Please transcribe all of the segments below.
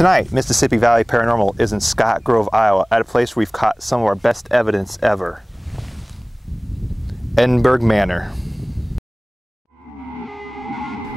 Tonight, Mississippi Valley Paranormal is in Scotch Grove, Iowa, at a place where we've caught some of our best evidence ever. Edinburgh Manor.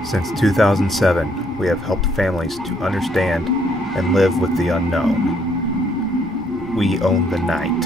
Since 2007, we have helped families to understand and live with the unknown. We own the night.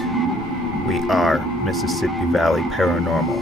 We are Mississippi Valley Paranormal.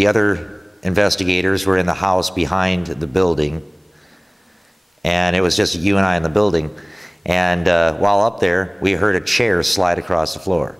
The other investigators were in the house behind the building, and it was just you and I in the building. And uh, while up there, we heard a chair slide across the floor.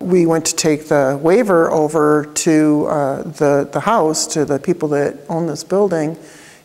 we went to take the waiver over to uh, the, the house, to the people that own this building,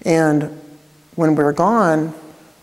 and when we were gone,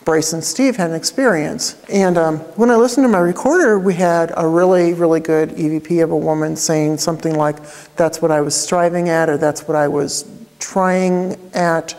Bryce and Steve had an experience. And um, when I listened to my recorder, we had a really, really good EVP of a woman saying something like, that's what I was striving at, or that's what I was trying at.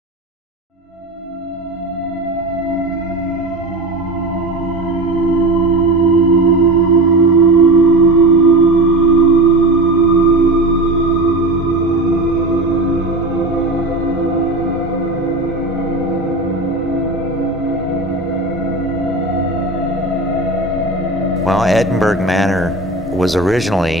Was originally,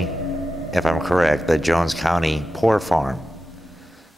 if I'm correct, the Jones County Poor Farm.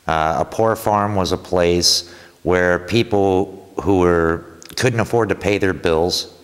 Uh, a poor farm was a place where people who were couldn't afford to pay their bills,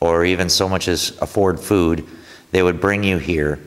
or even so much as afford food, they would bring you here,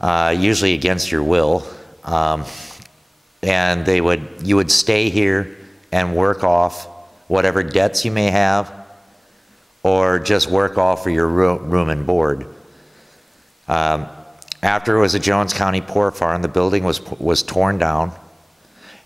uh, usually against your will, um, and they would you would stay here and work off whatever debts you may have, or just work off for your room, room and board. Um, after it was a Jones County poor farm, the building was, was torn down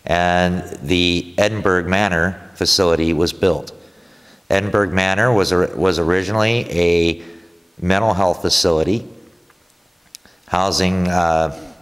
and the Edinburgh Manor facility was built. Edinburgh Manor was, was originally a mental health facility housing uh,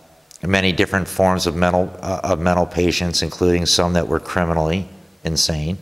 many different forms of mental, uh, of mental patients, including some that were criminally insane.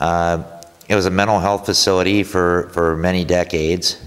Uh, it was a mental health facility for, for many decades,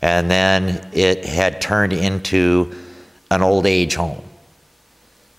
and then it had turned into an old age home.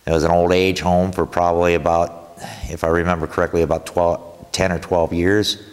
It was an old age home for probably about, if I remember correctly, about 12, 10 or 12 years.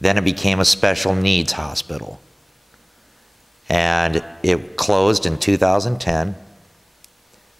Then it became a special needs hospital. And it closed in 2010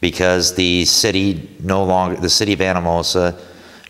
because the city no longer, the city of Anamosa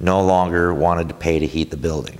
no longer wanted to pay to heat the building.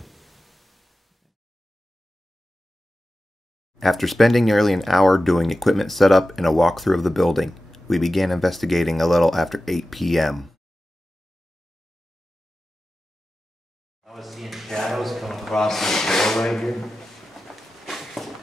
After spending nearly an hour doing equipment setup and a walkthrough of the building, we began investigating a little after 8 p.m. I was seeing shadows come across the door right here.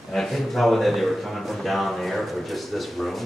And I couldn't tell whether they were coming from down there or just this room.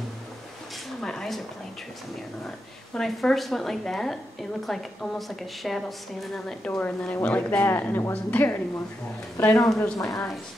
Oh, my eyes are playing tricks on me or not. When I first went like that, it looked like almost like a shadow standing on that door, and then I went like that, and it wasn't there anymore. But I don't know if it was my eyes.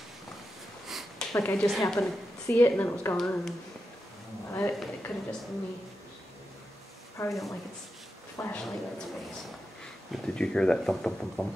Like I just happened to see it, and then it was gone. And I, it could have just been me. Probably don't like its flashlight in its face. Did you hear that thump, thump, thump, thump?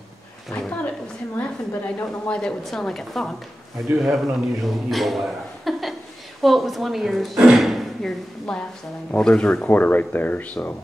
I thought it was him laughing, but I don't know why that would sound like a thump. I do have an unusual evil laugh. Well, it was one of your your laughs that I. Well, there's a recorder right there, so.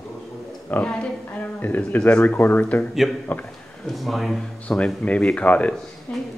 oh, yeah, I didn't. I don't know. Is, is that a recorder right there? Yep, Okay, it's mine. so maybe, maybe it caught it. Maybe.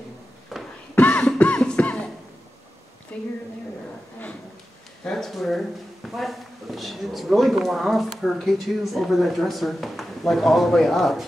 I saw that there. or- I don't know. That's weird. What? It's really going off her K2 over that dresser, like all the way up.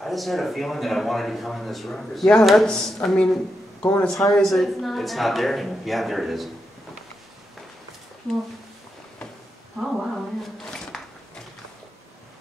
I just had a feeling that I wanted to come in this room or something. Yeah, that's, I mean, going as high as it, It's not. It's not there anymore. Yeah, there it is. Well, oh, wow, yeah.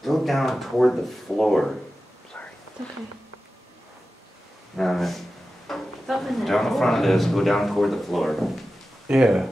Go down toward the floor. Sorry. It's okay. No, Something in there. Down the front of this, go down toward the floor. Yeah,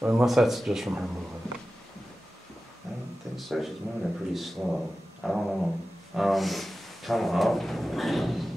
unless that's just from her moving. I don't think so, she's moving pretty slow. I don't know. Um, come up.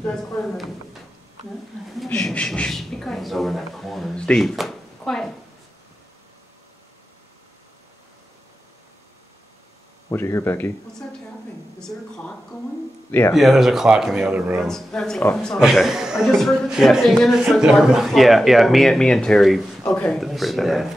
that's quite a bit. Shh, shh, shh. Be quiet. It's over in that corner. Steve, Quiet. What'd you hear, Becky? What's that tapping? Is there a clock going? Yeah. Yeah, there's a clock in the other room. That's, that's it, Oh, I'm sorry. okay. I just heard the Yeah. tapping and it's like. why the clock Yeah, yeah, me, and me and Terry. Okay. Let me see that.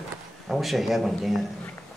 I wish I had one, Dan.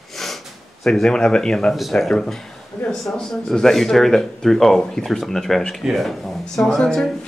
Say, does anyone have an EMF detector with them? I got a cell sensor. Was that you, Terry, that threw, oh, he threw something in the trash can. Yeah. Oh, Cell My- sensor?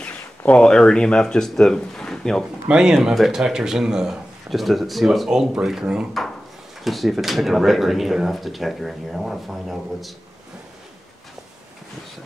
Well, or an EMF just the, you know, My EMF detector's in the, Just the to see the what's- old break room. Just see if it's Put picking a up regular anything. EMF detector in here. I wanna find out what's,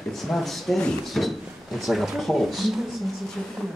it's not steady, it's just, it's like a pulse. Meter sensitive here.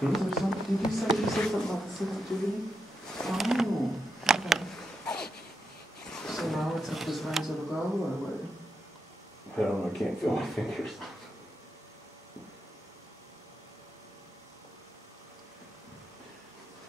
Hmm? Is there something, did you say, you said something about the sensitivity? Oh, okay. So now it's up as high as it'll go, or what? I don't know, I can't feel my fingers.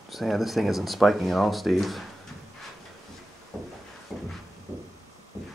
So yeah, this thing isn't spiking at all, Steve.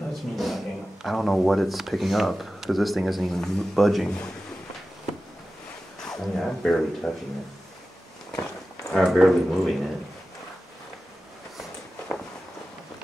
That's me lagging. I don't know what it's picking up, because this thing isn't even budging. I mean, I'm barely touching it. I'm barely moving it.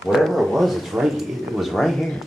Whatever it was, it's right, he- it was right here.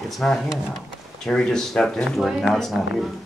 It's not here now. Terry just stepped into Why it, is now it's not here. on?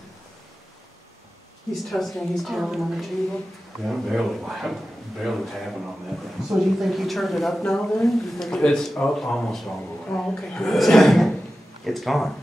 He's testing, he's tapping on the table. Yeah, I'm barely, I'm barely tapping on that thing. So do you think he turned it up now then? You think it- It's al- almost all the way. Oh, okay. It's gone.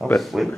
Oh, But- wait.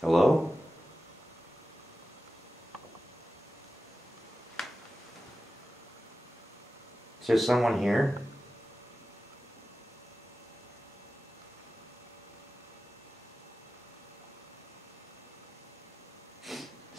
Hello? Is there someone here?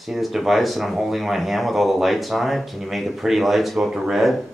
See this device that I'm holding in my hand with all the lights on it? Can you make the pretty lights go up to red?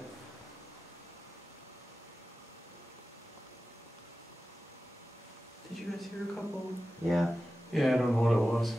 Did you guys hear a couple? Yeah. Yeah, I don't know what it was.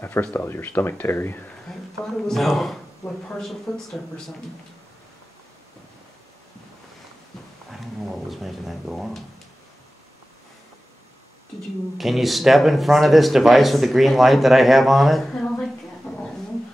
At first thought it was your stomach, Terry. I thought it was No. like, like partial footstep or something. I don't know what was making that go on. Did you? Can you step in front of this device with the green light that I have on it? I don't like it.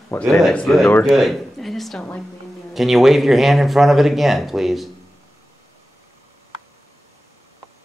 What, stand next Good, to the door? good, good. I just don't like being near. Can you wave your hand in front of it again, please?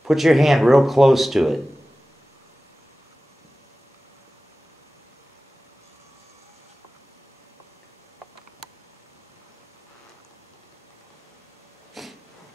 Put your hand real close to it.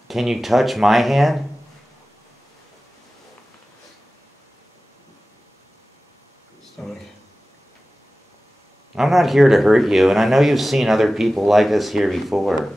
Can you touch my hand? Stomach. I'm not here to hurt you, and I know you've seen other people like us here before.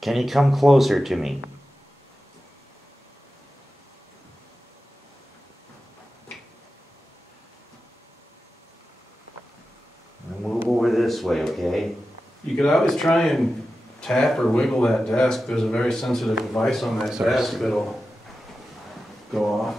Can you come closer to me? Move over this way, okay? You could always try and tap or wiggle that desk. There's a very sensitive device on that desk that'll go off.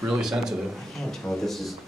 It's really sensitive. I can't tell if this is.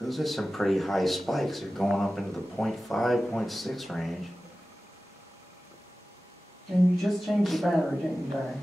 Those are some pretty high spikes. They're going up into the 0.5, 0.6 range. And you just changed the battery, didn't you, Di?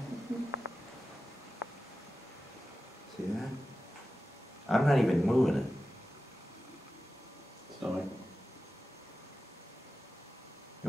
See that? I'm not even moving it. Stomach.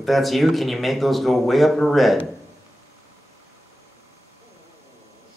If that's you, can you make those go way up to red?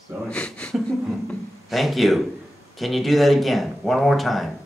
Stomach. Thank you. Can you do that again? One more time.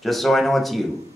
Just so I know it's you.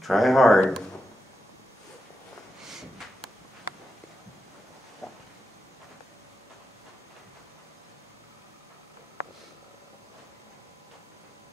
Try hard.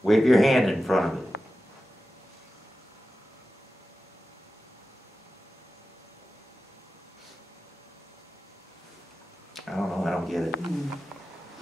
Wave your hand in front of it. I don't know, I don't get it. Hmm.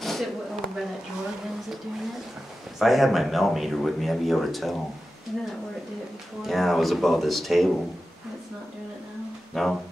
Is it over by that drawer then, is it doing it? If I had my millimeter with me, I'd be able to tell. Isn't that where it did it before? Yeah, it was above this table. And It's not doing it now? No?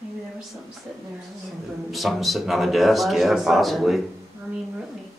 Maybe there was something sitting there. Something- Something sitting on the desk, yeah, possibly. I mean, really?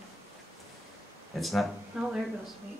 It's not, Oh, there goes me.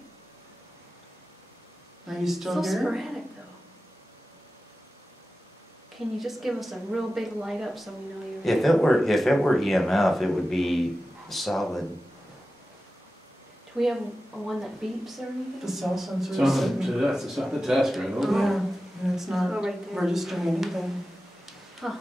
Are you still So here? sporadic though. Can you just give us a real big light up so we know you're? if it were, if it were EMF, it would be solid. Do we have a one that beeps or anything? The cell sensor It's is on sitting. the, that's, it's on the desk right over there. Yeah, and it's Oh, not right there. registering anything. Huh,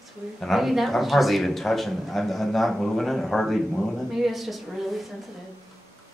that's weird. And Maybe I'm, I'm hardly even touching, I'm, I'm not moving it, hardly moving it. Maybe it's just really sensitive.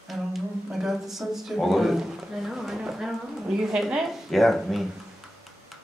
I don't know, I got the sensitivity. Well, look at- on. I know, I don't, I don't Are know. you hitting it? Yeah, I mean,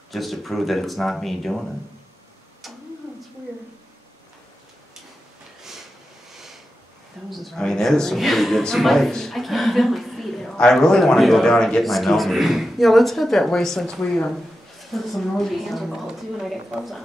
just to prove that it's not me doing it. Oh, it's weird. I mean, there's some pretty good And my- spikes. I can't feel my feet at all. I really wanna go down and get my Excuse me. Yeah, let's head that way since we, um, put some My noise hands are on. cold too and I got gloves on.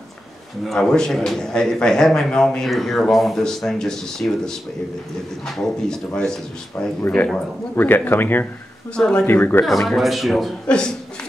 I wish I could, I- if I had my millimeter here along with this thing, just to see what the, sp- if, it- if it- both these devices are spiking or Regret, what. regret coming here? Was that like Do you a- regret coming here? Flash shield.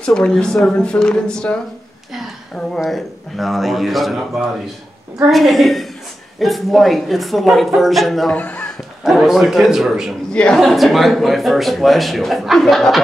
So when you're serving food and stuff? Or what? No, they Or used cutting it. up bodies. Great. It's light, it's the light version though. I don't Well, know it's the what kids' version. Yeah. It's my, my first flash shield for cutting up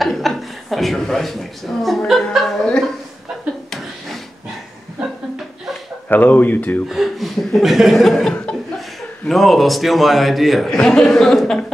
bodies. Fisher Price makes that. Oh my god. Hello, YouTube. No, they'll steal my idea.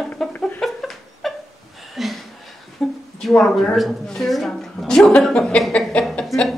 Do you wanna wear it, Terry? Do you want to wear it?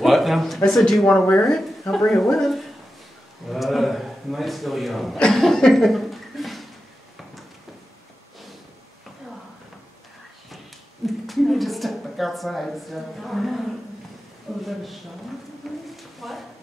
What now? I said, do you wanna wear it? I'll bring it with. Uh, night's still young. You need to step back outside, so. What?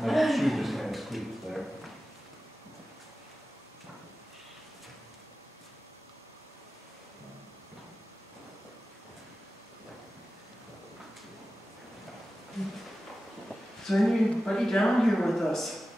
My shoe just kind of squeaked there. Is there anybody down here with us?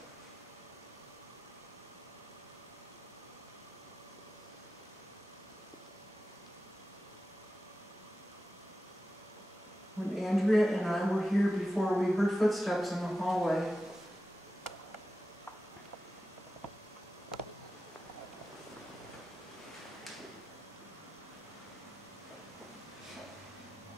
When Andrea and I were here before, we heard footsteps in the hallway.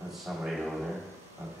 That's somebody over there, okay.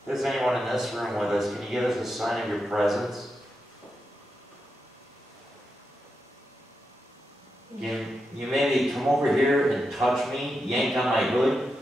If there's anyone in this room with us, can you give us a sign of your presence? Can you maybe come over here and touch me, yank on my hood?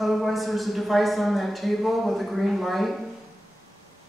Otherwise, there's a device on that table with a green light.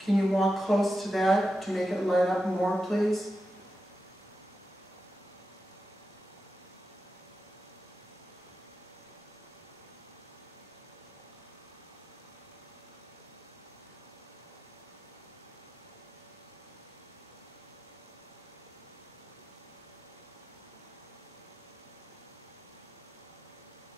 Can you walk close to that to make it light up more, please?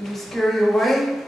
Did we scare you away?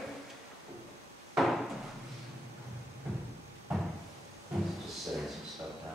Just setting some stuff down.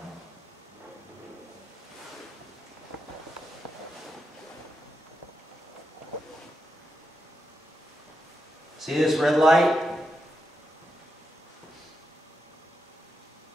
See this red light?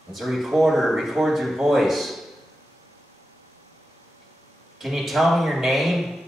It's a recorder, it records your voice. Can you tell me your name?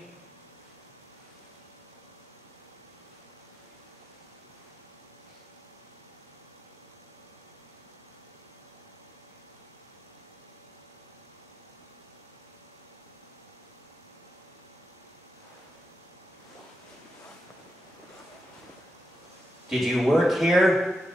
Did you here?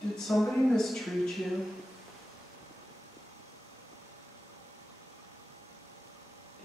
Did somebody mistreat you?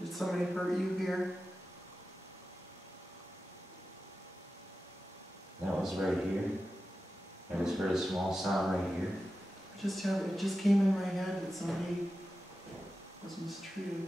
Did somebody hurt you here? That was right here. I just heard a small sound right here. I just have, it just came in my head that somebody was mistreated.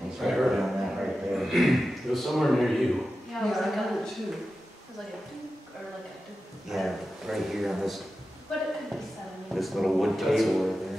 Thanks I heard it. doing that right there. It was somewhere near you. Yeah, it was like a, it too. it was like a dook, or like a dook. Yeah, right here on this, But it could be seven. this little wood That's- table right there.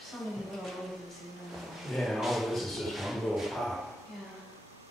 So many little noises in there. Yeah, and all of this is just one little pop.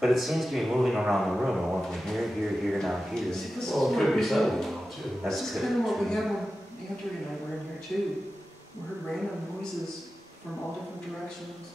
Yeah. But it seems to be moving around the room. It went from here, here, here, now here. See, this is Well, it what could be we- settling now too. That's This is good. kind of what we had when Andrew and I were in here too. We heard random noises from all different directions.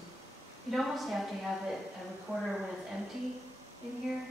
You'd almost have to have it, a recorder when it's empty in here,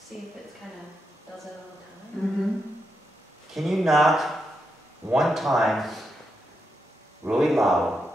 see if it's kind of, does it all the time. Mm-hmm. Can you knock one time really loud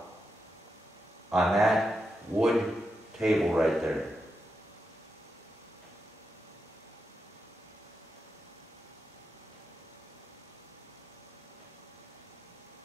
on that wood table right there?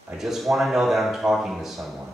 I just want to know that I'm talking to someone.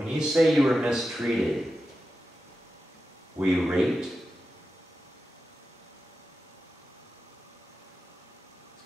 When you say you were mistreated, were you raped? It's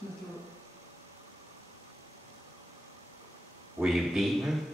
my throat. Were you beaten?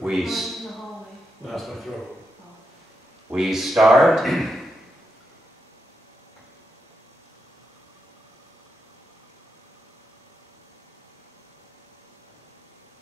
Were you, s- In the hallway. That's my throat. were you starved?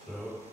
Throat.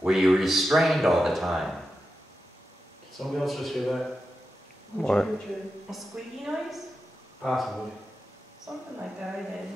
Were you restrained all the time? Somebody else just hear that? What? What'd you hear, Jay? A squeaky noise? Possibly. Something like that, I did.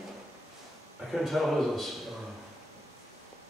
I couldn't tell if it was a s-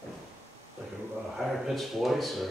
uh, like a, a higher pitched voice or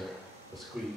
a squeak.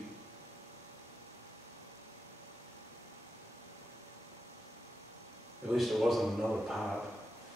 At least it wasn't another pop.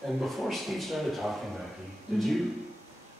And before Steve started talking, Becky, did you,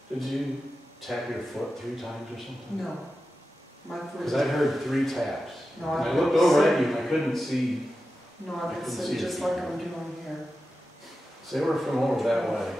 did you tap your foot three times or something? No. My Because first. I heard three taps. No, And I I looked over at you and I couldn't see, No, I I've been couldn't sitting see just it. like I'm doing here. so they were from over that way.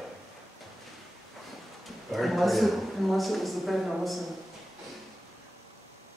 I heard Unless it, of unless it was the bed, now listen,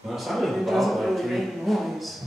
No, it it sounded about doesn't like really three, make noise.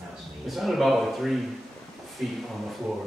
That was it me. sounded about like three feet on the floor.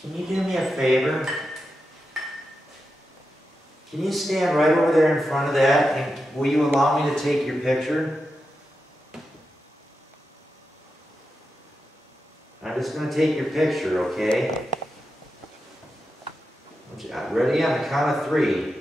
Can you do me a favor? Can you stand right over there in front of that and will you allow me to take your picture? I'm just gonna take your picture, okay? Ready on the count of three.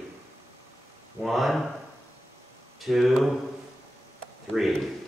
One, two, three.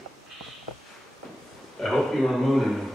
I hope you were mooning him.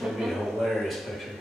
That'd be a hilarious picture.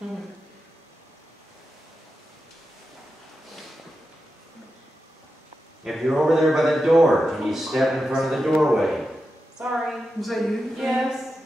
If you're over there by the door, can you step in front of the doorway? Sorry. Was that you? Yes.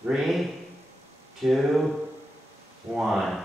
Three, two, one.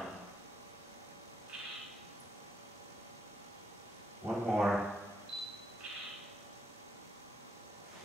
One more.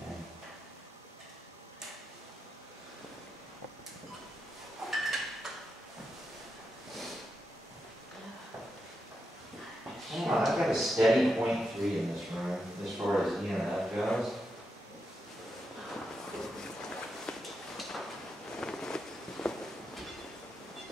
Okay. Come on, I've got like a steady point three in this room, as far as EMF goes.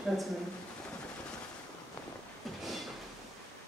That's me.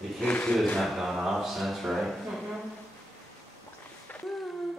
The K two has not gone off since, right?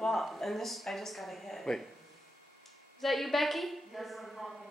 Well, and this, I just got a hit. Wait. Is that you, Becky? Yes, I'm talking.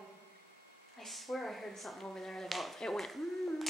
I swear I heard something over there that about- it went. Mm.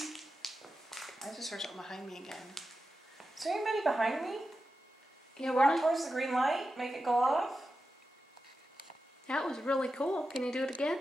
I just heard something behind me again. Is there anybody behind me? Yeah, Walk we're towards the green light, make it go off. That was really cool. Can you do it again?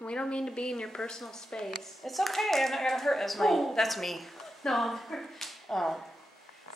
We don't mean to be in your personal space. It's okay, I'm not gonna hurt as my, Oh. that's me. No, Oh,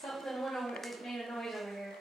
something went over. It made a noise over here.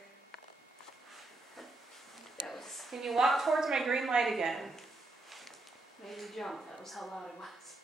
That was can you walk towards my green light again? made me jump. That was how loud it was.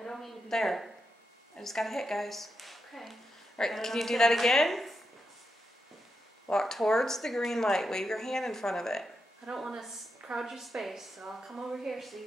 I don't mean to be There. I just got a hit, guys. Okay. Alright, can you do that again? Walk towards the green light, wave your hand in front of it. I don't want to crowd your space, so I'll come over here. See.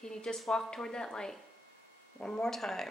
Can you just walk toward that light? One more time.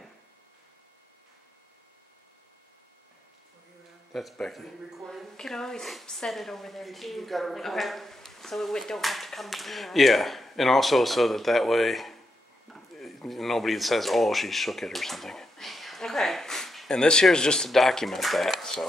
That's Becky. You could always set it over there too. You got it like, Okay. So it would- don't have to come here. Yeah, and also so that that way, nobody says, oh, she shook it or something. Okay. And this here is just to document that, so.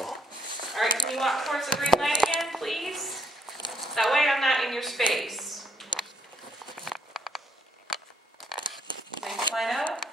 Alright, can you walk towards the green light again, please? That way I'm not in your space. Nice line up.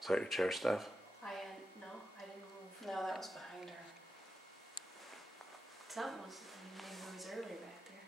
Is that your chair stuff? I had no, I didn't move. No, that was behind her. Something was making noise earlier back there.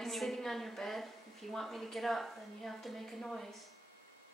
Am I Can you- sitting on your bed? If you want me to get up, then you have to make a noise.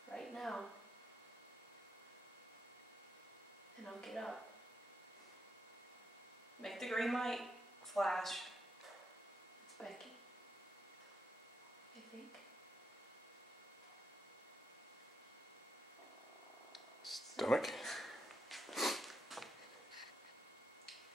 Right now. And I'll get up. Make the green light flash. It's Becky. I think. Stomach?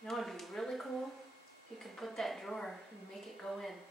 You know, it'd be really cool if you could put that drawer and make it go in.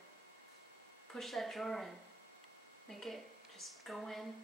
Push that drawer in. Make it just go in.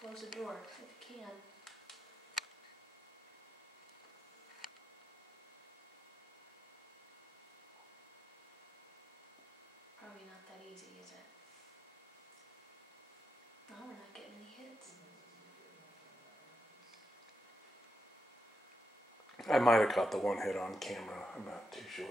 Close the door if you can. Probably not that easy, is it? No, we're not getting any hits. I might have caught the one hit on camera, I'm not too sure.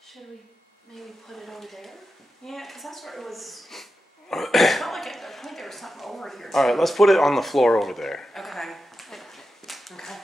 Should we maybe put it over there? Yeah, because that's where it was. It felt like at the point there was something over here. All right, let's put it on the floor over there. Okay. I got it. Okay.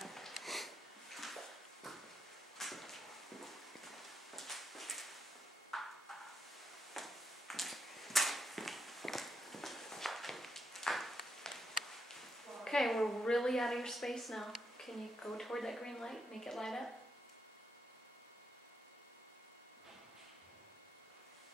Okay, we're really out of your space now. Can you go toward that green light, make it light up?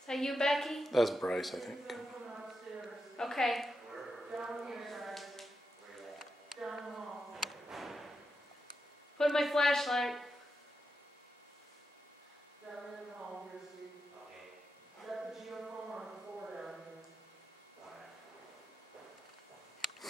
Is that you, Becky? That's Bryce, I think. Okay. Put my flashlight.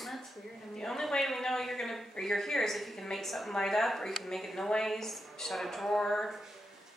That's weird. I mean, The only way we know you're gonna, or you're here is if you can make something light up, or you can make a noise, shut a drawer,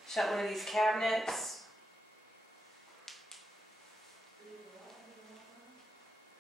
shut one of these cabinets.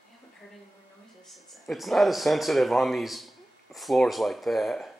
I haven't heard any more noises since that. It's not as sensitive on these floors like that.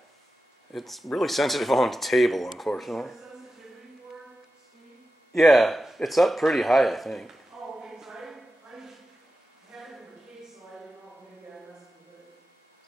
It's really sensitive on the table, unfortunately. Yeah, it's up pretty high, I think. Oh,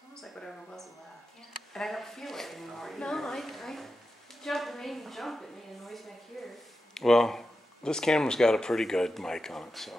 Almost like whatever was left. Yeah. And I don't feel it anymore either. No, I, I jumped, it made me jump. It made a noise back here. Well, this camera's got a pretty good mic on it, so.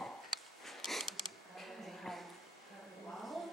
Well,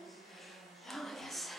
Oh, I guess.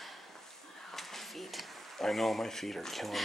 Oh, my feet. I know my feet are killing me.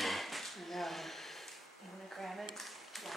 no. You wanna grab it?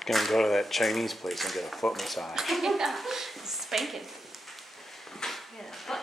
Gonna go to that Chinese place and get a foot massage. yeah. Spanking. Yeah, but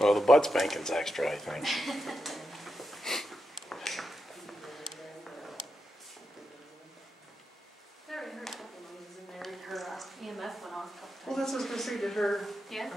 Well, the butt spanking's extra, I think. was just gonna say to her, Yeah,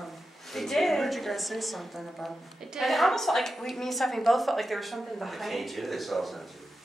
um, It I heard did. you guys say something about, it did. And it almost felt like, we, me and Stephanie both felt like there was something The behind K two, they sell some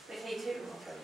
the K two. Okay.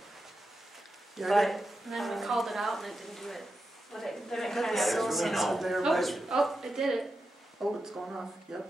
yeah, But, And then we called it out and it didn't do it. but it, then it kind the Yeah, cell of, really sensor there, Oh, oh, it did it. oh, it's going off, yep.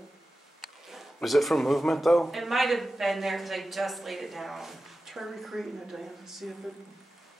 Was it from movement though? it might have been there because I just laid it down. Try recreating it, Diane, see if it,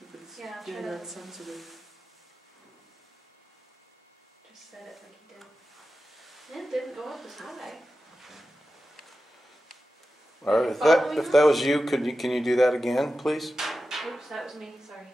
if it's Yeah, I'll getting try that sensitive. Just said it like he did. It didn't go up as high. All right, if that, if that was you, could you, can you do that again, please? Oops, that was me, sorry.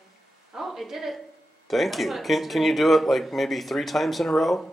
Oh, it did it. Thank That's you. what it Can, was can you do it like maybe three times in a row?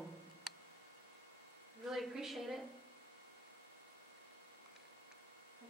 Really appreciate it.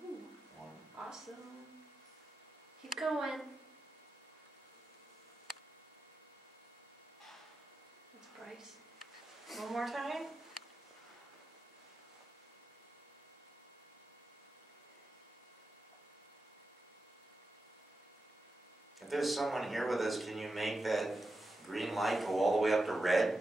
Ooh, awesome. Keep going. That's Bryce. One more time. There's someone here with us, can you make that green light go all the way up to red?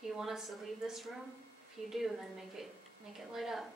Do you want us to leave this room? If you do, then make it, make it light up.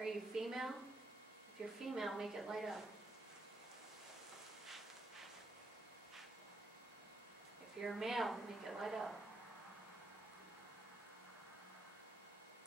Are you female? If you're female, make it light up. If you're a male, make it light up.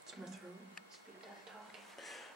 It's my throat. Speak death talking.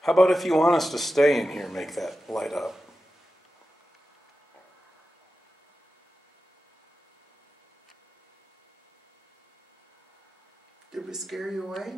How about if you want us to stay in here, make that light up? Did we scare you away?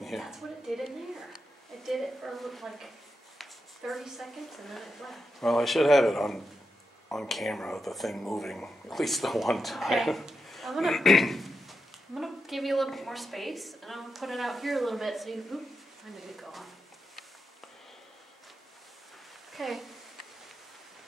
Yeah. That's what it did in there. It did it for like thirty seconds and then it left. Well, I should have it on, on camera, the thing moving, at least the one time. Okay, time. I'm gonna, I'm gonna give you a little bit more space, and I'm gonna put it out here a little bit, so you, oop, time to go on. Okay.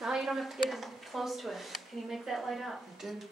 Now you don't have to get as close to it. Can you make that light up? I did.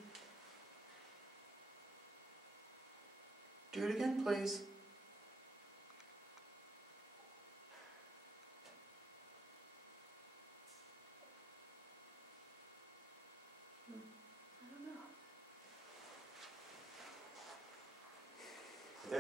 Do it again, please.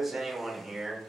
If there's anyone here,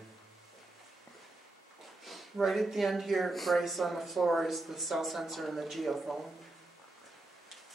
Right at the end here, Grace, on the floor is the cell sensor and the geophone.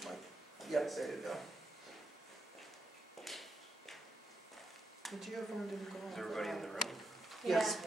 Like, yep, there you go. The geophone didn't go off. room? Yes.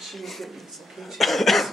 She's getting some pictures.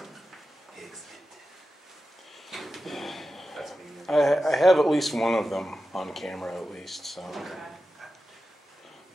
I, I have at least one of them on camera at least, so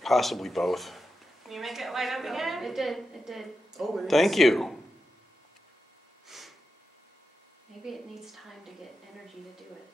possibly both. Can you make it light up again? It did, it did. Oh, it is. Thank you. Maybe it needs time to get energy to do it.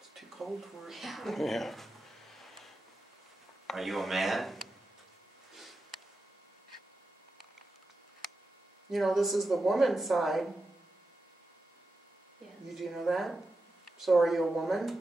It's too cold for it. Yeah. Yeah. are you a man? You know, this is the woman's side. Yes. You do know that? So are you a woman?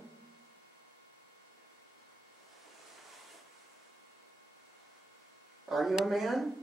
Are you a man?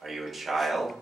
Are you a child?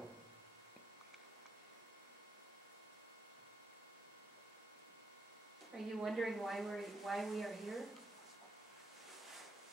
Are you wondering why we're, why we are here?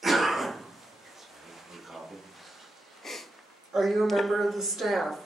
Are you a member of the staff?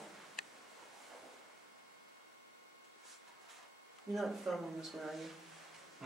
You're not filming this way, are you?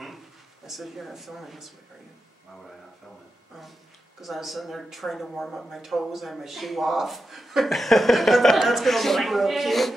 Hmm? I said, you're not filming this way, are you? Why would I not film it? Because I was sitting there trying to warm up my toes and my shoe off. That's gonna look real cute.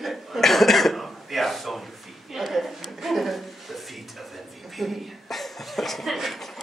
Yeah, film your feet. Okay. The feet of MVP.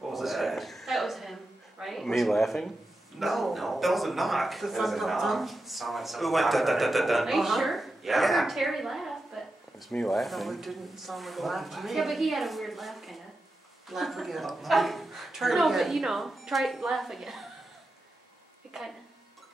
What was that? That was him, right? Me laughing? No. No, that was a knock. The That was thump, a thump, knock. thump. Sound like It something. went dun dun dun dun Are dun. you Uh-huh. sure? I Yeah. heard Terry laugh, but, It's me Probably laughing. didn't sound like a laugh to me. yeah, but he had a weird laugh kinda. Laugh again. Oh, try no, again. but you know, try laugh again. It kind of.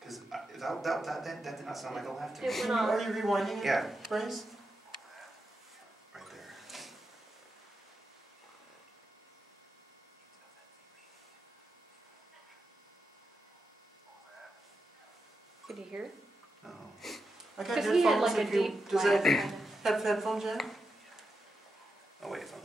Because that, that, that, that, that did not sound like a laugh to me. It went on. Are you rewinding? Yeah. Phrase? Right there. Could you hear it? No. I got headphones. He had like a deep. Does that have headphones, Jack?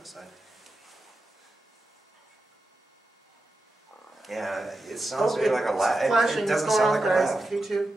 Oh, wait, it's on this side. Yeah, it sounds Oh, to like a laugh. It- Flashing, It doesn't going sound off, like a guys, laugh. K two,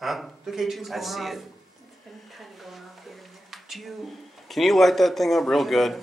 Huh? the K two's I see off. it. It's been kind of going off here and there. Do you? Can you light that thing up real do you have good,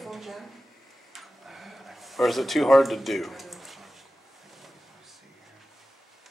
or is it too hard to do?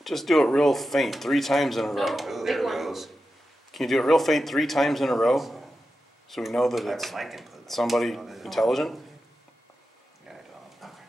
Just do it real faint, three times in a row. Oh, there it goes. Can you do it real faint three times in a row? So we know that I have Oh, it's a mic input. somebody intelligent? Yeah, I don't. Okay.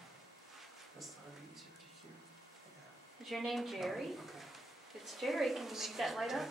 That's thought it'd be easier to hear. Is your name Jerry? Oh, okay. If it's Jerry, can you make that light up?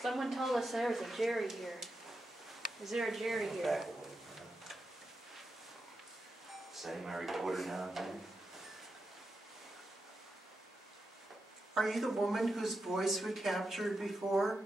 Someone told us there was a Jerry here. Is there a Jerry here? Back away. Setting my recorder down there. Are you the woman whose voice we captured before?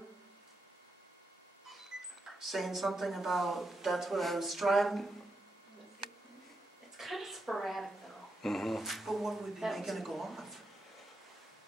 Saying something about, that's what I was striving, It's kind of sporadic though. Mm-hmm. but what would be That was- making it go off?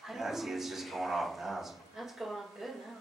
I Yeah, don't see, know. it's just going off now. so- That's going on good now.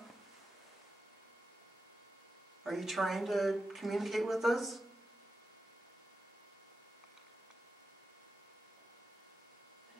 Are you trying to communicate with us?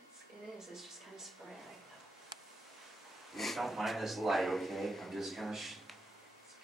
It's, it is, just kind of sporadic though. You don't mind this light, okay? I'm just gonna, sh- it's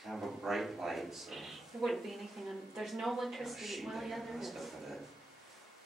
kind of a bright light, so. There wouldn't be anything, on there's no electricity, well, yeah, there is. messed with that.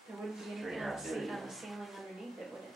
There wouldn't be anything on the, there ce- on the ceiling underneath it, would it?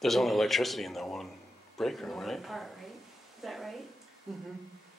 There's only electricity in that one break room, right? Part, right? Is that right? Mm-hmm.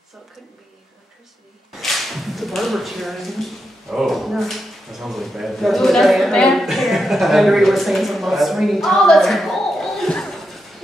So it couldn't be electricity. It's a barber chair, isn't it? Oh, No. that sounds like bad. That's Ooh, what that's the Diana- bad chair. Henry was saying something about Sweeney Oh, Todd. that's cold.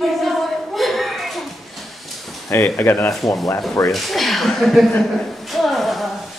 I know it. Hey, I got a nice warm lap for you. Ugh.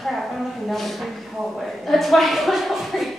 Crap, I'm looking down the creepy hallway. That's why I went over here.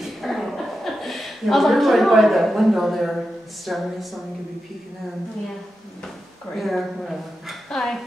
You I was know, like, we're right by that window there, Stephanie, someone could be peeking in. Yeah. Great. Yeah, whatever. Hi.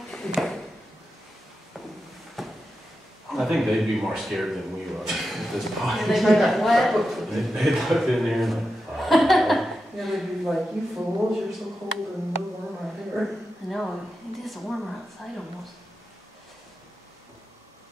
I think they'd be more scared than we are at this And point. they were like, what? They, they looked in there and like, oh. Yeah, they'd be like, you fools, you're so cold and we're warm out here. I know, it is warmer outside almost.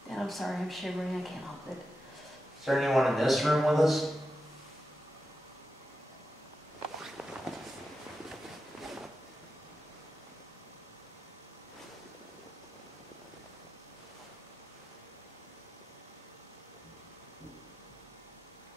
Dad, I'm sorry, I'm shivering, I can't help it. Is there anyone in this room with us?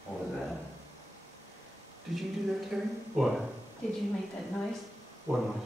What was that? Did you do that, Terry? What? Did you make that noise? What noise?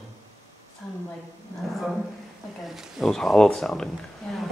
Sounded like, I That don't know, phone? like a, It was hollow sounding. yeah.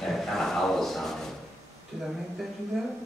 That kind of hollow sounding. Did I make that do that?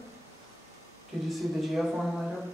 Did you see the geophone light up?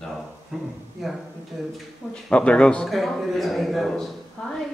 No. Hmm. Yeah, it did. Which, Oh, there goes. Okay, it is Yeah, me it then. goes. hi,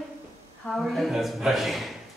how are Okay. you? That's Becky.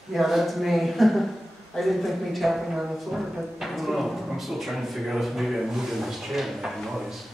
Yeah, that's me. I didn't think me tapping on the floor, but. I don't know, I'm still trying to figure out if maybe I moved in this chair and made a noise.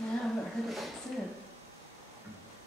No, I haven't heard it since.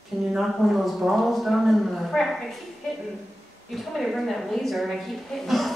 Can you knock one of those balls down in the? Crap, I keep hitting. You told me to bring that laser and I keep hitting it.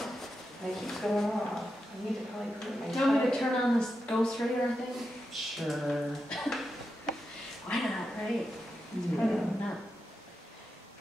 And it keeps going off. I need to probably put it in my. Do you want me to turn on this ghost radar thing? Sure. Why not, right? Mm-hmm. Yeah. Not,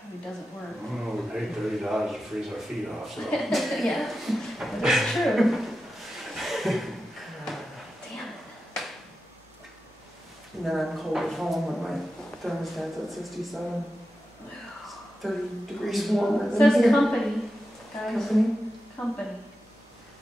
probably doesn't work. I don't know, we paid thirty dollars to freeze our feet off, so. Yeah, that is true. Damn it. And then I'm cold at home when my thermostat's at sixty-seven. Thirty degrees warmer It than says here. company, guys, Company? company.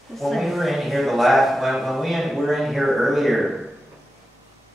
Just When we saying. were in here the last, when, when we in- were in here earlier,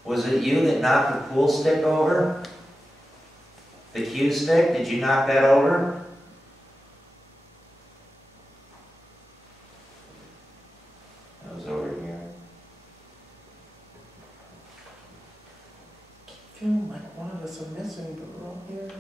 was it you that knocked the pool stick over? The cue stick, did you knock that over? That was over here. Feeling like one are missing, but we're all here.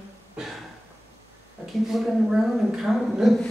I keep looking around and counting it.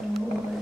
I don't know why.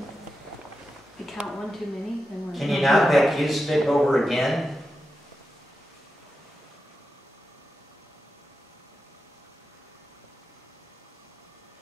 If you count one too many, then we're. Can you knock that cue stick over again?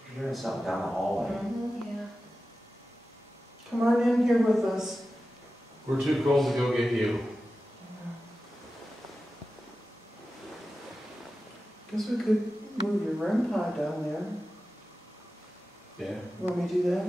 You're hearing something down the hallway. Mhm. Yeah. Come on in here with us. We're too cold to go get you. Guess we could move your REM pod down there. Yeah. You Want me to do that?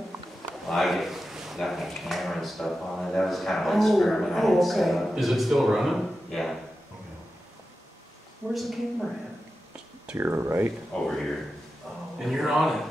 Well, I get, got my camera and stuff on it, that was kind of an Oh, experiment I oh, had oh, set okay. up. Is it still running? Yeah, Where's the camera at? To your right. over here. Oh, And you're on it.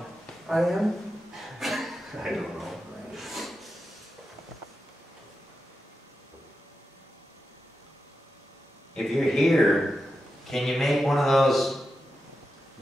I am? I don't know. If you're here, can you make one of those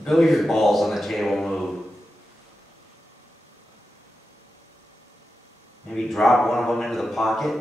billiard balls on the table move? Maybe drop one of them into the pocket?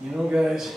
You know, guys,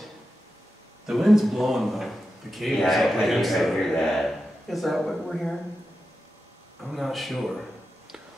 the wind's blowing the, the cables Yeah, up I I against think I hear that. Is that what we're hearing? I'm not sure.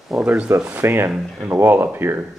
Well, there's the fan in the wall up here,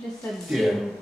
Just said Yeah. do,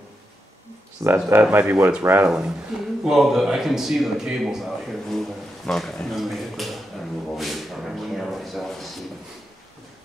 so that that might be what it's rattling. do. Well, the, I can see the cables out here moving, Okay. and then they hit the, I'm gonna move over here from my camera, so I see.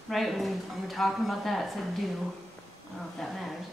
Right, when we were talking about that, it said do. I don't know if that matters.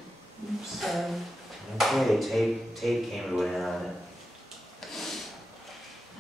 Oops, sorry. Okay, tape, tape came to an end on it.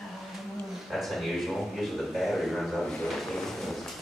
Um, That's unusual. Usually the battery runs out before the tape does. That's me.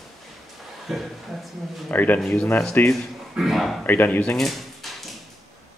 Are you done using that, Steve? Uh, Are you done using it?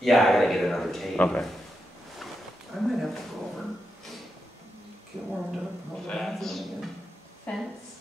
Yeah, I gotta get another tape. Okay. I might have to go over, get warmed up, and go to again. Fence.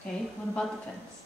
Okay, what about the fence?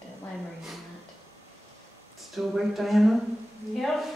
Get that library on Still awake, Diana? Yep,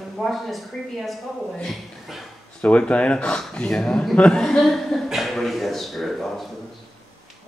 I'm watching this creepy ass hallway. Still awake, Diana? Yeah. Anybody got spirit box for this?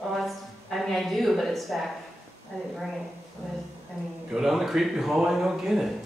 Oh, that's, I mean, I do, but it's back. I didn't bring it with, I mean, go down the creepy hallway and go get it.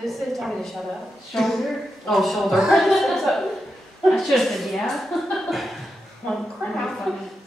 just it told me to shut up. Shoulder? Oh, shoulder. I should have said yeah. Oh, crap.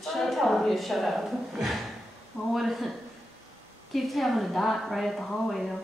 Shut telling you to shut up. Well, what is it? Keeps having a dot right at the hallway though.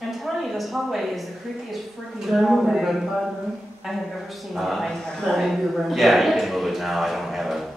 I'm telling you, this hallway is the creepiest freaking Can I move your hallway REM pod now? I have ever seen in Uh, my entire Can I life. move your REM pod? Yeah, you can move it now. I don't have a,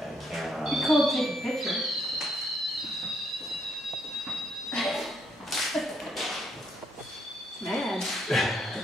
a camera on Be it. cool to take a picture. It's mad.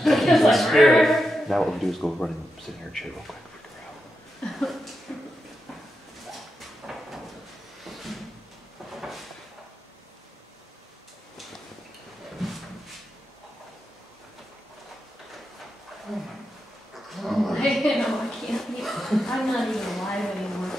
It's like, Now what we'll do is go run and sit in her chair real quick. Figure out. Oh, I know, I can't, be- I'm not even alive anymore.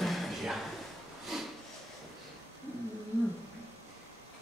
Yeah. Mm.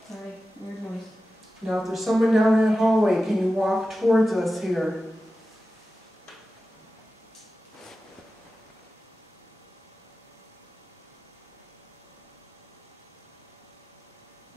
Sorry, weird noise. Now, if there's someone down that hallway, can you walk towards us here?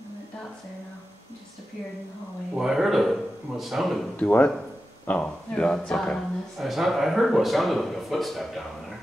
And that dot's there now. It just appeared in the hallway. Well, I heard a, what sounded, Do what? Oh, There yeah, was a it's dot okay. on this. I sound, I heard what sounded like a footstep down there.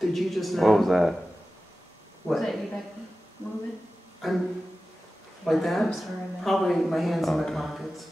Did you just know? What was that? Was What? that you, Becky? Moving? I'm like I'm that? sorry. Probably my hands in my Okay. pockets.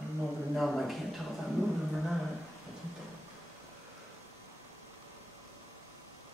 I don't know if they're numb, I can't tell if I'm moving or not.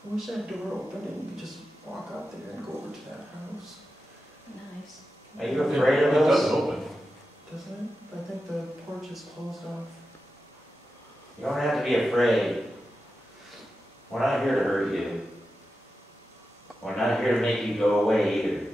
I wish that door opened and you could just walk out there and go over to that house. Nice. Are you afraid of It does those? open. Doesn't it? I think the porch is closed off. You don't have to be afraid. We're not here to hurt you. We're not here to make you go away either.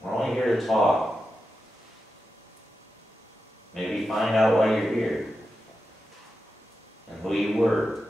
We're only here to talk. Maybe find out why you're here. And who you were.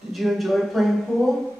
Did you enjoy playing pool?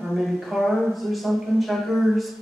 Or maybe cards or something, checkers?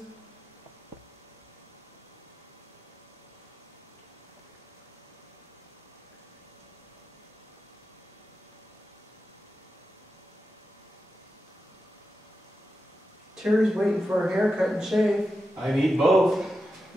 Terry's waiting for a haircut and shave. I need both.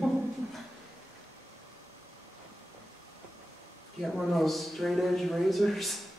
Get one of those straight edge razors.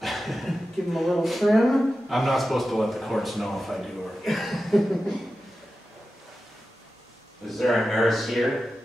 Give them a little trim. I'm not supposed to let the courts know if I do or. Is there a nurse here?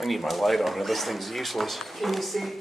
I need my light on or this thing's useless. Can you see?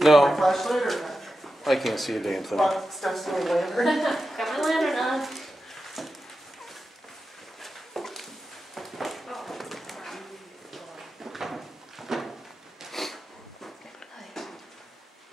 No. My flashlight or not? I can't see a damn thing. Well, Steph's little lantern. Got my lantern on.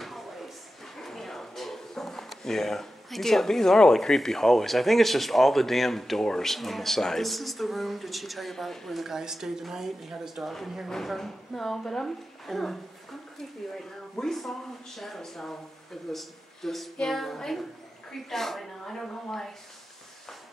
Always, you know. Yeah. I These do. are, these are like creepy hallways. I think it's just all the damn doors on the sides. This is the room, did she tell you about where the guy stayed tonight? He had his dog in here with him? No, but I'm, And I'm, I'm creepy right now. we saw shadows down in this, this room. Yeah, down I'm creeped out right now. I don't know why.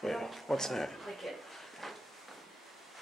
Wait, what's that? like it.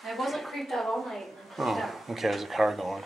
I wasn't creeped out all night. I'm Oh, out. okay, there's a car going.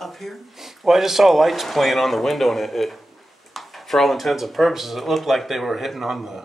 Up here? Well, I just saw lights playing on the window and it, it for all intents and purposes, it looked like they were hitting on the,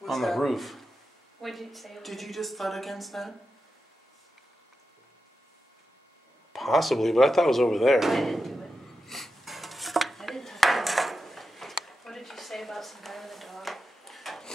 Was on the that- roof. What'd you say? Did you just thud against that? Possibly, but I thought it was over there. I didn't do it. I didn't touch it. What did you say about some guy with a dog?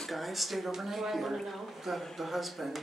The guy stayed overnight Do I wanna here. know? The, the husband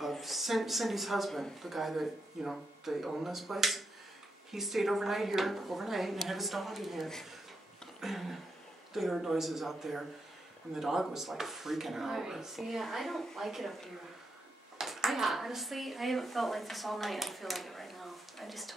of Cin- Cindy's husband, the guy that, you know, they own this place. He stayed overnight here, overnight, and had his dog in here. They heard noises out there, and the dog was like freaking out. Alright, see, yeah, I don't like it up here. I honestly, I haven't felt like this all night. I feel like it right now. I just,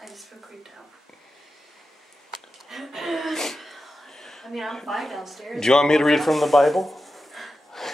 I just feel creeped out. I mean, I'm fine downstairs. Do you want me to read from the Bible?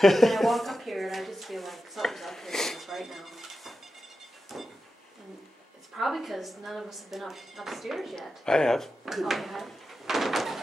And I walk up here and I just feel like something's up here with us right now. And it's probably because none of us have been up upstairs yet. I have. Oh, you have?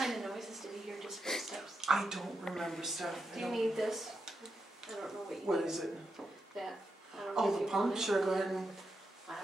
Okay. Okay, What kind of noises did you hear? Just footsteps? I don't remember stuff. Do you need this? I don't know what you need. What is it? That. I don't oh, know Oh, if the you pump, it. sure, go ahead and, Wow.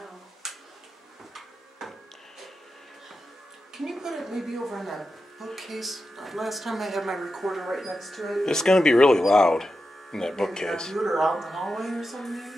can you put it maybe over in that bookcase? Last time I had my recorder right next to it. It's gonna be really loud in that Maybe bookcase. Do it out in the hallway or something?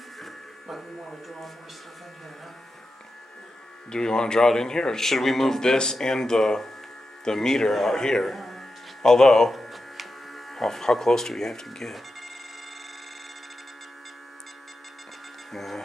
Like we wanna draw more stuff in here, huh? Do we wanna draw it in here, or should we move this and the, the meter out here? Although, how, close do we have to get? Uh,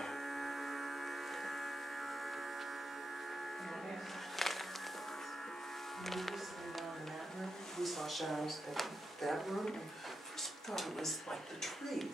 we in saw shadows at that room, and first we thought it was like the tree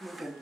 moving.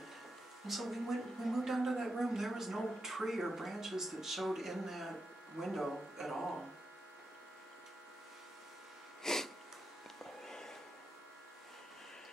So we went, we moved down to that room, there was no tree or branches that showed in that window at all.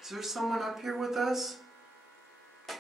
Is there someone up here with us? I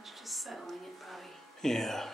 was just settling it probably, yeah,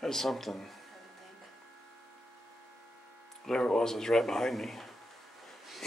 that's something. I would think. Whatever it was, it was right behind me. I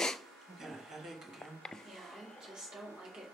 got a headache again. Yeah, I just don't like it.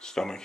Stomach.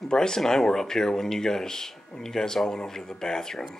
Bryce and I were up here when you guys when you guys all went over to the bathroom.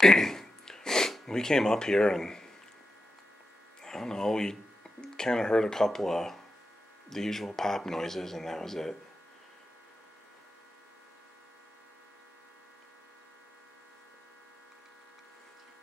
we came up here and I don't know, we kind of heard a couple of the usual pop noises and that was it.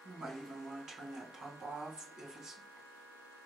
We might even wanna turn that pump off if it's,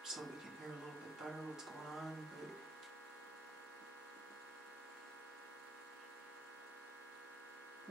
so we can hear a little bit better what's going on, but.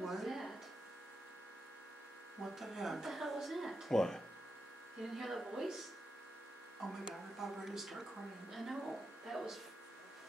What was What? that? What the What the hell was that? What? You didn't hear that voice? Oh my god, I'm about ready to start crying. I know, that was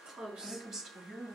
close. I think I'm still here.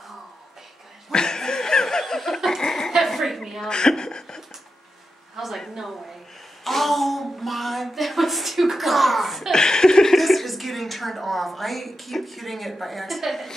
Oh, okay, good. that freaked me out. I was like, no way. Oh my That was too close. god! this is getting turned off. I keep hitting it by accident.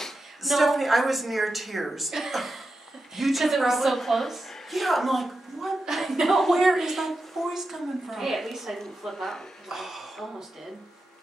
No. Stephanie, I was near tears. You two Because it was probably. so close. yeah, I'm like, what? I know. Where is that voice coming from? Hey, at least I didn't flip out. 'cause I almost did.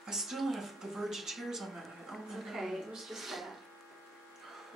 I still have the verge of tears on my eye. Oh my Okay, god. it was just that.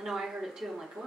I know I heard it too. I'm like, what?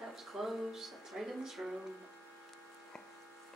That was close. That's right in this room.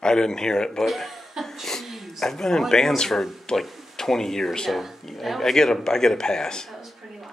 I didn't hear it, but Jeez. I've been in bands for like 20 years, so Yeah, that I, I get a I get a pass. That was pretty loud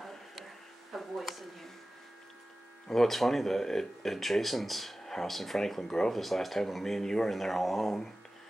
for a voice in here. Although it's funny that at, at Jason's house in Franklin Grove this last time when me and you were in there alone,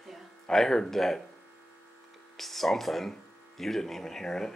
Yeah. I heard that something. You didn't even hear it,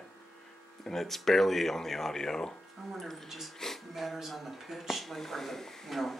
and it's barely on the audio. I wonder if it just matters on the pitch, like, or the, you know,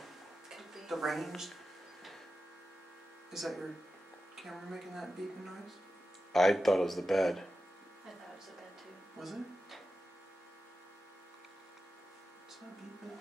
Could be. the range. Is that your camera making that beeping noise? I thought it was the bed. I thought it was a bed too. Was it? It's not beeping.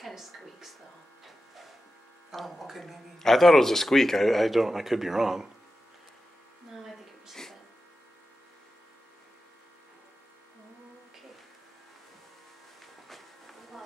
Kind of squeaks though. Oh, okay, maybe. I thought it was a squeak. I, I don't. I could be wrong. No, I think it was a bed. Okay. Wow.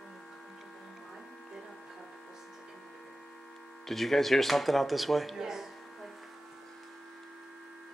Uncomfortable. I've been uncomfortable since I came up here. Did you guys hear something out this way? Yeah, like.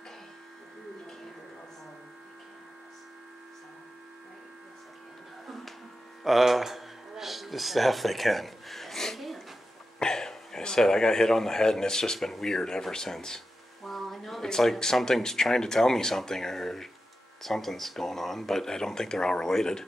Okay. You can't hurt us. You can't hurt us. So, right? Yes, I can. Uh, the staff they can. I. Like I said, I got hit on the head, and it's just been weird ever since. Well, I know. It's like something's trying to tell me something, or something's going on, but I don't think they're all related.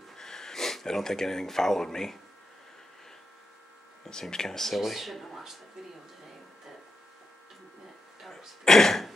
I don't think anything followed me. That seems kind of silly. Shouldn't have watched the video today with that, that dark spirit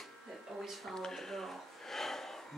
that always followed the girl.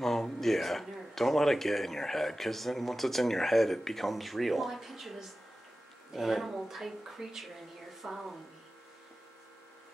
Well, yeah. Don't let it get in your head, because then once it's in your head, it becomes real. Well, real. I picture this And it- animal type creature in here following me.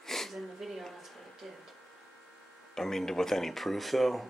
It was in the video, that's what it did. I mean, with any proof, though. No.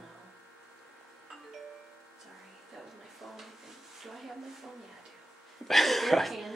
Sorry, that was my phone, I think. Do I have my phone? Yeah, I do. I can.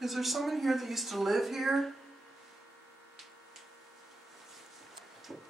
Is there someone here that used to live here? What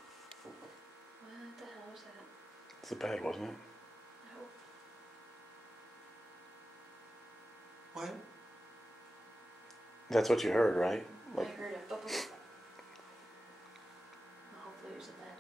the hell was that? It's the bed, wasn't it? What? That's what you heard, right? I heard a bubble. Well, hopefully it was a bed.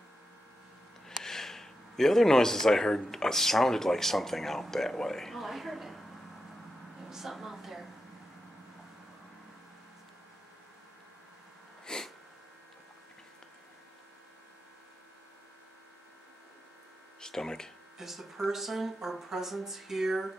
the other noises I heard uh, sounded like something out that way. Oh, I heard it. There was something out there. Stomach. Is the person or presence here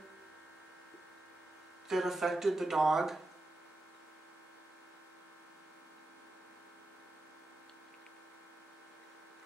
that affected the dog?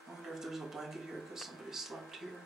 I wonder if there's a blanket here because somebody slept here.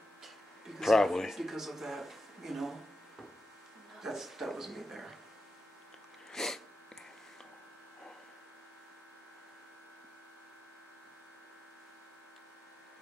Because of- because of that, you know, that's, that was me there.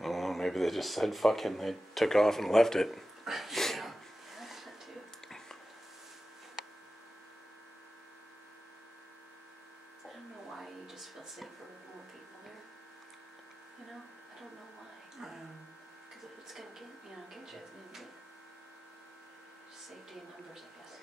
I don't know, maybe they just said fuck him. They took off and left it. Yeah. That's that too. I don't know why you just feel safer with more people there. You know, I don't know why. Um, Because if it's gonna get, you know, get you, it's gonna get. Just safety in numbers, I guess.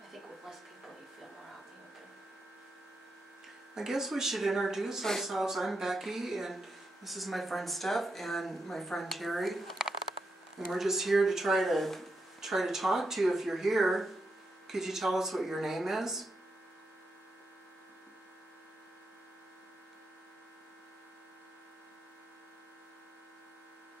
I think with less people, you feel more out in the open. I guess we should introduce ourselves. I'm Becky, and this is my friend Steph and my friend Terry. And we're just here to try to try to talk to you if you're here. Could you tell us what your name is?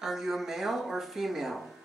Are you a male or female?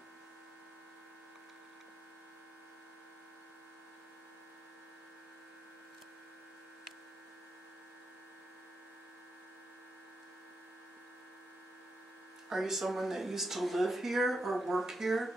Are you someone that used to live here or work here?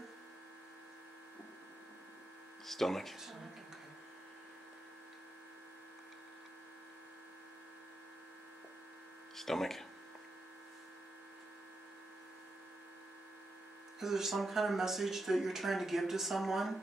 Stomach. Stomach. Is there some kind of message that you're trying to give to someone?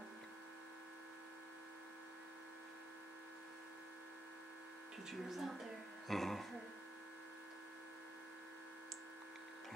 Did you It hear was that? out there. Mhm. I heard it.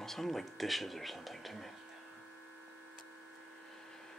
Almost sounded like dishes or something to me.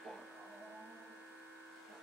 That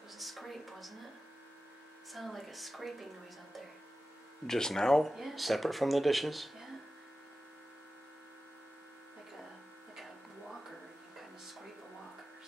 was a scrape, wasn't it? it Sounded like a scraping noise out there. Just now? Yeah. Separate from the dishes? Yeah. Like a like a walker, you kind of scrape a walker or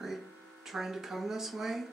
something. trying to come this way?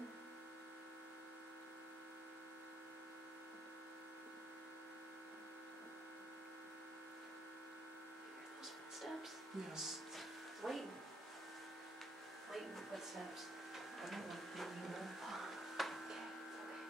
Yes. Waiting. Waiting footsteps. I don't know if you hear. Okay, okay.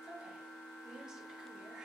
It's okay. We asked him to come here.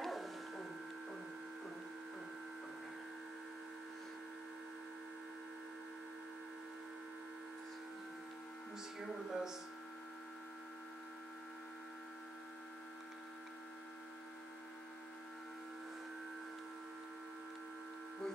That was a boom, boom, boom, boom, boom. Who's here with us?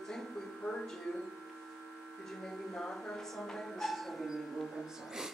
Think we heard you. Did you maybe knock on something? This is gonna be me moving, sorry.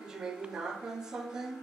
Did you maybe knock on something?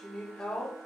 Do you need help?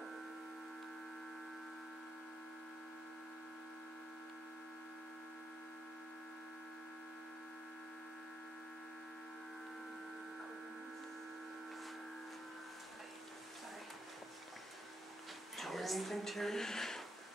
Hear anything, Terry?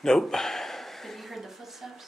Nope. Have you heard the footsteps?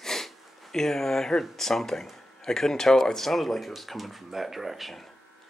Yeah, I heard something. I couldn't tell. It sounded like it was coming from that direction.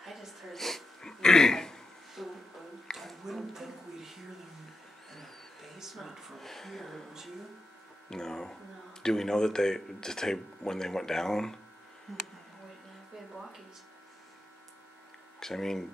I just heard, you know, like, boom, boom. I wouldn't think we'd hear them in a basement from here, would you? No. No. Do we know that they did they when they went down? Mm-hmm. We had walkies. Because I mean,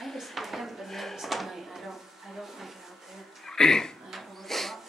I just, I haven't been there this night. I don't, I don't like it out there. I don't know what's out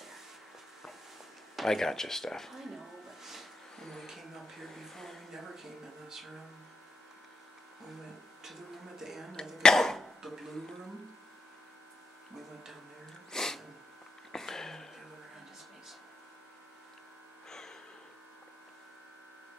there. I got you, Steph. I know, but When we came up here before, we never came in this room. We went to the room at the end, I think it's the blue room. We went down there and then came to the other it end. just makes. Is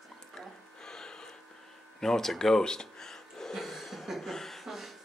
that your breath? No, it's a ghost.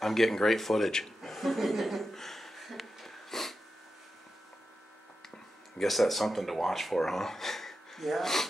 I'm getting great footage. I guess that's something to watch for, huh? Yeah, Yeah.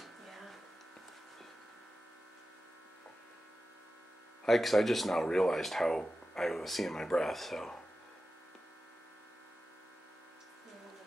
I, cause I just now realized how I was seeing my breath, so.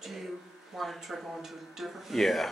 do you wanna try going to a different? room? Yeah,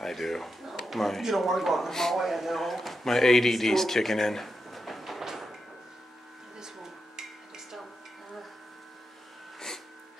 I do. No. My, You don't wanna go out in the hallway, I know. my ADD's kicking in. I just won't. I just don't. Uh.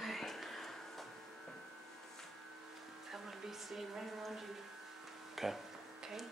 Alright. I'm gonna be staying right around you, Okay. okay?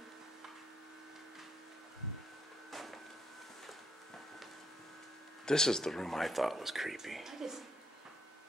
This is the room I thought was creepy. I just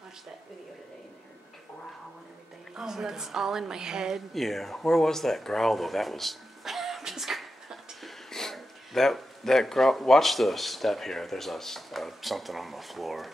watched that video today and I heard like a growl and everything. Oh so my that's all in my head. Yeah, where was that growl though? That was, I'm just grabbing onto you. Sorry. that, that growl, watch the step here. There's a, uh, something on the floor.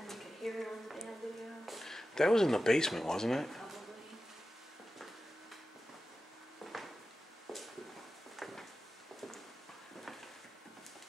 And you could hear it on the damn video, That was in the basement, wasn't it? probably.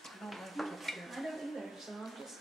I don't like it up here. I don't either, so I'm just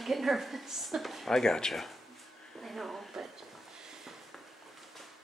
trying not to get nervous. I gotcha. I know, but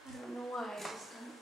I don't know why. I just don't.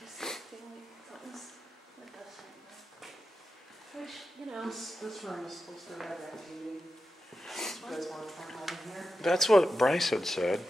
Just feel like something's with us right now. Wish, you know. This, this room is supposed to have that TV. You guys wanna turn on in here? That's what Bryce had said.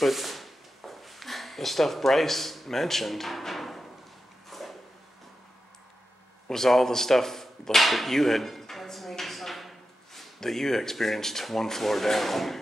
But the stuff Bryce mentioned was all the stuff like that you had That's maybe something. that you experienced one floor down.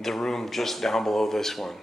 The room just down below this one.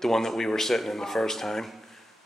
The one that we were sitting in the first time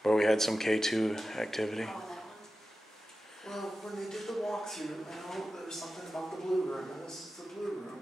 where we had some K2 activity. oh, that one. Well, when they did the walkthrough, I know there was something about the blue room, and this is the blue room.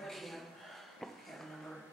I can't, can't remember.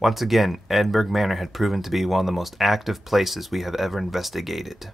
Once again, Edinburgh Manor had proven to be one of the most active places we have ever investigated.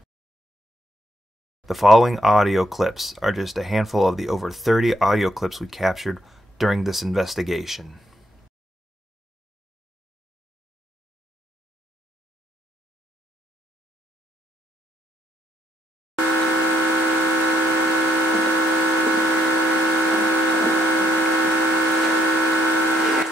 The following audio clips are just a handful of the over 30 audio clips we captured during this investigation.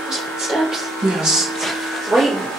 Those footsteps? Yes waiting.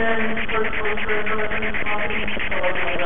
Then first floor for another coffee, so I was like,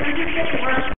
"We're just getting rushed